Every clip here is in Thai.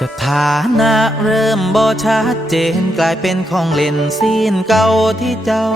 สถานะเริ่มบ่ชัดเจนกลายเป็นของเล่นซีนเก่าที่เจ้า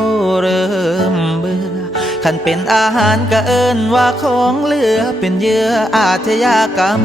เริ่มเบื่อขันเป็นอาหารก็เอินว่าของเหลือเป็นเยื่ออาชญากรรม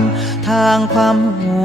ทางความหู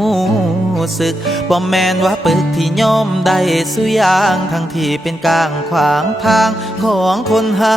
สึกบ่แมนว่าปึกที่ย่อมได้สุยางทั้งที่เป็นกลางขวางทางของคนห่า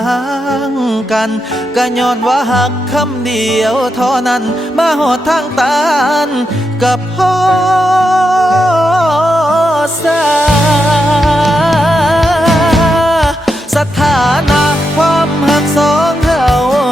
งกันก็ย้อนว่าหักคำเดียวเท่านั้นมาหอดทางตัน กับพ่อสาสถานะความหักสองเฮา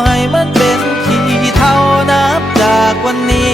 ให้มันเป็นขีเท่านับจากวันนี้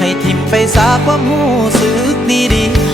ให้ทิมไปสาความหูสึกดีๆ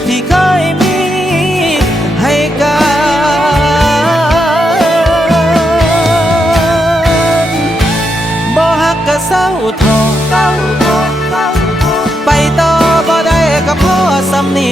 นี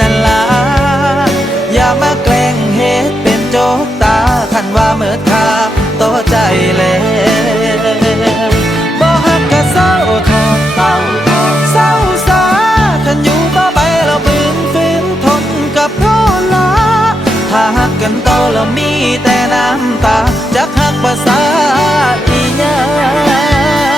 นั่นล่ะอย่ามาแกล้งเฮ็ดเป็นโจกตาคันว่าเมื่อ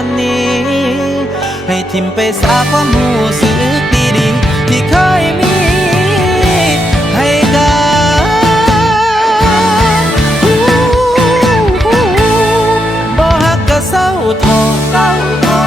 วันนี้ ให้ทิมไปสาความหูสึกดีๆที่เคยมีให้กันบ่ฮักก็เศร้าทอเศร้าทอ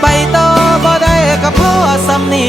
ไปต่อบ่ได้ก็พ่อสำนี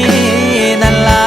นั่นล่ะ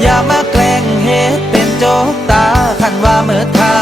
อย่ามาแกล้งเฮ็ดเป็นโจกตาคันว่าเมิดทา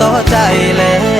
ต่อใจแล้ว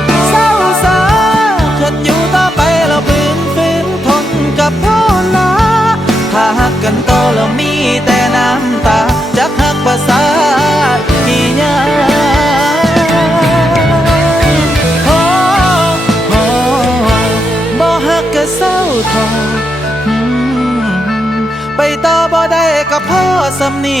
ได้ก็พอสำนี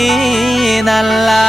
นั่นล่ะ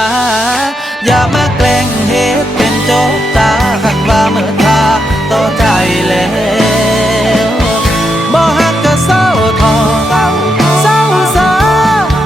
อย่ามาแกล้งเฮ็ดเป็นโจกตาคันว่าเมื่อทาต่อใจแล้วบ่ฮักก็เศร้าทอเศร้าสา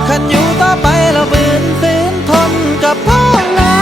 คันอยู่ต่อไปแล้วบืนฝืนทนกับพ่อลา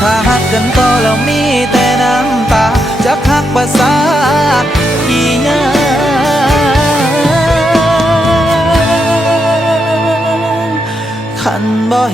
ถ้าฮักกันต่อแล้วมีแต่น้ำตาจักฮักภาษาอีหยัง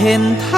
เห็นท